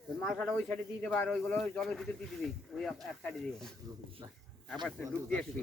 ওই মালসাটা ওই সাইডে দিয়ে দেবে আর ওইগুলো ওই জলের ভিতরে দিয়ে দিবি। ওই এক এক সাইডে দিয়ে আবার ডুব দিয়ে আসবি।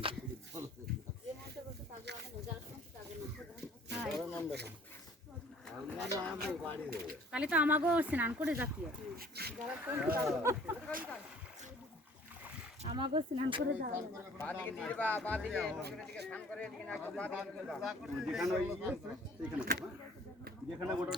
তাহলে তো আমাকেও স্নান করে যাচ্ছি আমাকেও স্নান করে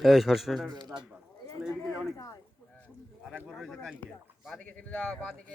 এই সরষে রাখবা তাহলে এইদিকে যাও নাকি আর একবার রয়েছে কালকে বাঁ দিকে চলে যাও বাঁ দিকে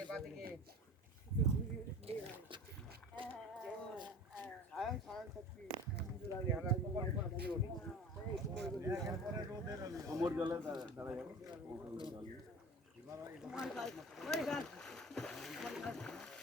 কোমর জলে দাঁড়া যাবে কোমর জলে জল।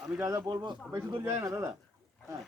আমি যা বলব, বেশি দূর যায় না, দাদা। হ্যাঁ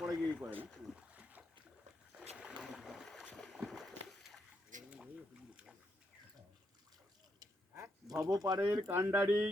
পরে গিয়ে করে না। ভবপাড়ের কান্ডারি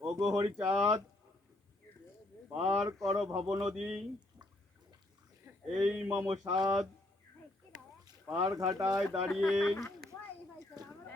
অগহরি চাঁদ পার কর ভব নদী এই মম সাদ পার ঘাটায় দাঁড়িয়ে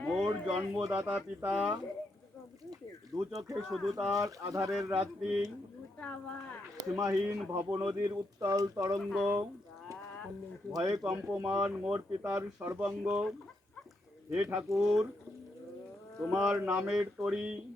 মোর জন্মদাতা পিতা দু চোখে শুধু তার আধারের রাত্রি সীমাহীন ভবনদীর উত্তাল তরঙ্গ। ভয়ে কম্পমান মোর পিতার সর্বাঙ্গ। হে ঠাকুর, তোমার নামের তরি,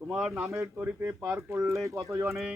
তোমার নামের তরিতে পার করলে কতজনে?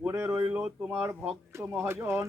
পড়ে রইল তোমার ভক্ত মহাজন।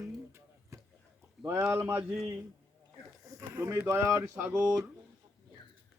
দয়াল মাঝি, তুমি দয়ার সাগর।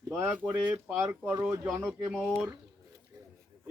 দয়া করে পার করো জনকে মোর।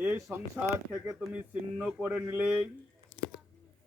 এই সংসার থেকে তুমি ছিন্ন করে নিলে।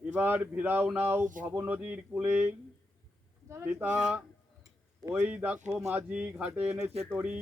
এবার ভিড়াও নাও ভবনদীর কূলে। পিতা, ওই দেখো মাঝি ঘাটে এনেছে তরি।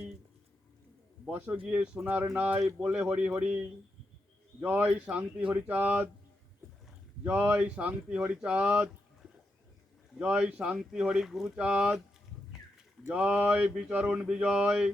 বস গিয়ে সোনার নাই বলে হরি হরি। জয় শান্তি হরিচাঁদ, জয় শান্তি হরিচাঁদ, জয় শান্তি হরি গুরুচাঁদ। জয় বিচরণ বিজয়।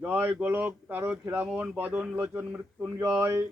জয় গোলক তারক হিরামন বদন লোচন মৃত্যুঞ্জয়।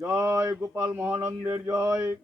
জয় গোপাল মহানন্দের জয়।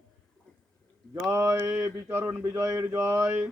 জয় বিচরণ বিজয়ের জয়।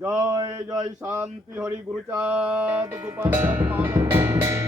জয় জয় শান্তি হরি গুরুচাঁদ, গোপাল মহানন্দ